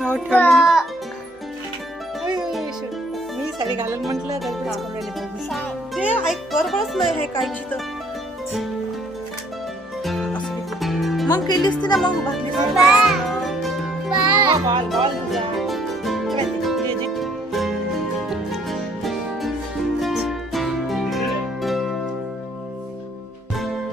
हो. मी साडी घालून म्हटलं बाबू. ते ऐक बरोबरच नाही हे कायची तर. मग केली असती ना मग भाकरी बाल बाल तुझा.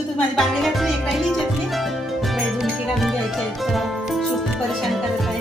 शिव तू माझी बांगडी घातली एक राहिली चटणी बाई झुमकी घालून घ्यायची आहेत. चला, शिव खूप परेशान करत आहे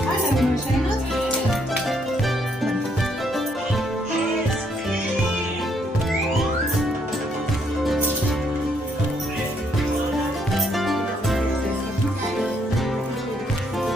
हा, नवीन आहे?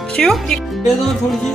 शिव थोडीशी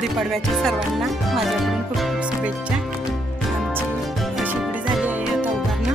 गुढीपाडव्याच्या सर्वांना माझ्याकडून खूप खूप शुभेच्छा. आमची अशी गुढी झाली आहे आता उभारणं.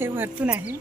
हे वरतून आहे.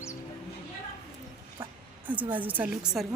आजूबाजूचा लुक सर्व.